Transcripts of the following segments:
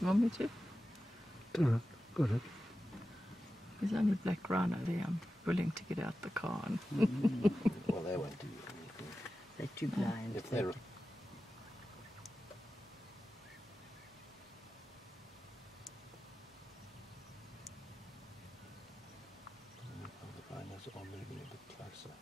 you want me to? Don't know. There's only black rhino there. I'm willing to get out the car. And Well, they won't do anything. They're too blind. If they're the rhinos are moving a bit closer.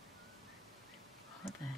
Are they?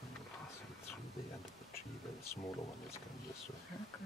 So you can see through the end of the tree. The smaller one is coming this way. Oh.